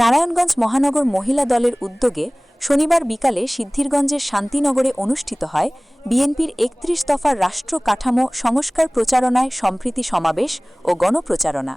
নারায়ণগঞ্জ মহানগর মহিলা দলের উদ্যোগে শনিবার বিকালে সিদ্ধিরগঞ্জের শান্তিনগরে অনুষ্ঠিত হয় বিএনপির একত্রিশ দফার রাষ্ট্র কাঠামো সংস্কার প্রচারণায় সম্প্রীতি সমাবেশ ও গণপ্রচারণা।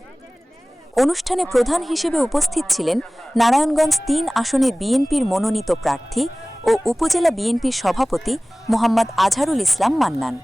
অনুষ্ঠানে প্রধান হিসেবে উপস্থিত ছিলেন নারায়ণগঞ্জ তিন আসনে বিএনপির মনোনীত প্রার্থী ও উপজেলা বিএনপির সভাপতি মোহাম্মদ আজহারুল ইসলাম মান্নান।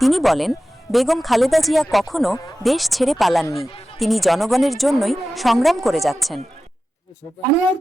তিনি বলেন, বেগম খালেদা জিয়া কখনো দেশ ছেড়ে পালাননি। তিনি জনগণের জন্যই সংগ্রাম করে যাচ্ছেন।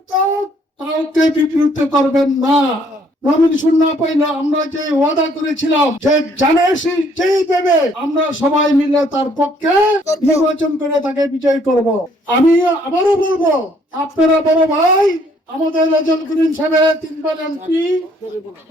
কাউকে করবেন না। নবীন আমরা যে ওয়াদা করেছিলাম, যে জানে যেই দেবে, আমরা সবাই মিলে তার পক্ষে নির্বাচন করে তাকে বিজয় করব। আমি আবারও বলব, আপনারা বড় ভাই আমাদের রেজল করিম সাহেব তিনবার এমপি,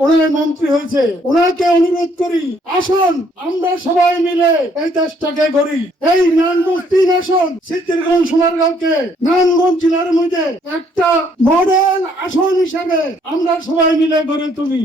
ওনার মন্ত্রী হয়েছে। ওনাকে অনুরোধ করি, আসুন, আমরা সবাই মিলে এই দেশটাকে গড়ি। এই নানগঞ্জ তিন আসন, সিদ্ধিরগঞ্জ, সোনারগাঁওকে। নানগঞ্জ জেলার মধ্যে একটা মডেল আসন হিসাবে আমরা সবাই মিলে গড়ে তুলি।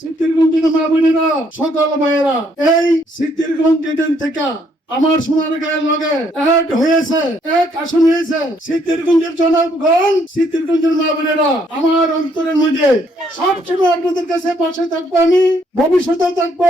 সিদ্ধিরগঞ্জের মা বোনেরা, সকল মায়েরা, এই সিদ্ধিরগঞ্জ থেকে আমার সোনার গায়ের লগে এক হয়েছে এক আসন হয়েছে। সিদ্ধিরগঞ্জের জনগণ সিদ্ধিরগঞ্জের মা বোনেরা আমার অন্তরের মধ্যে সবসময় আপনাদের কাছে পাশে থাকব আমি ভবিষ্যতে থাকব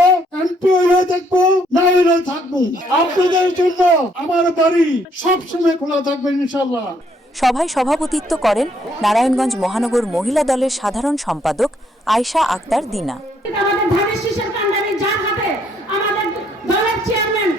এমপি হয়ে থাকব না হলে থাকব। আপনাদের জন্য আমার বাড়ি সবসময় খোলা থাকবে ইনশাল্লাহ সভায় সভাপতিত্ব করেন নারায়ণগঞ্জ মহানগর মহিলা দলের সাধারণ সম্পাদক আয়শা আক্তার দিনা আমাদের ধানের শীষের কান্ডারি যার হাতে আমাদের দলের চেয়ারম্যান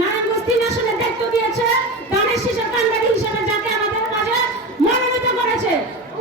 নারায়ণগঞ্জ তিন আসনে দায়িত্ব দিয়েছে ধানের শীষের কান্ডারি হিসেবে যাকে আমাদের মাঝে মনোনীত করেছে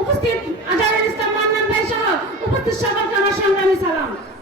উপস্থিত আজহারুল ইসলাম মান্নান ভাই সহ উপস্থিত সকলকে আমার সংগ্রামী সালাম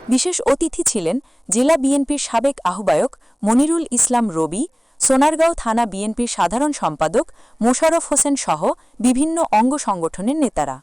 বিশেষ অতিথি ছিলেন জেলা বিএনপির সাবেক আহ্বায়ক মনিরুল ইসলাম রবি, সোনারগাঁও থানা বিএনপির সাধারণ সম্পাদক মোশাররফ হোসেন সহ বিভিন্ন অঙ্গ সংগঠনের নেতারা।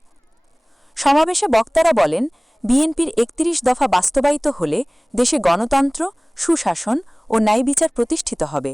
সমাবেশে বক্তারা বলেন, বিএনপির একত্রিশ দফা বাস্তবায়িত হলে দেশে গণতন্ত্র, সুশাসন ও ন্যায় বিচার প্রতিষ্ঠিত হবে।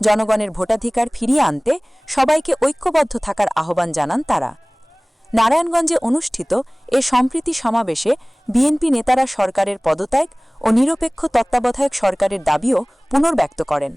জনগণের ভোটাধিকার ফিরিয়ে আনতে সবাইকে ঐক্যবদ্ধ থাকার আহ্বান জানান তারা। নারায়ণগঞ্জে অনুষ্ঠিত এ সম্প্রীতি সমাবেশে বিএনপি নেতারা সরকারের পদত্যাগ ও নিরপেক্ষ তত্ত্বাবধায়ক সরকারের দাবিও পুনর্ব্যক্ত করেন।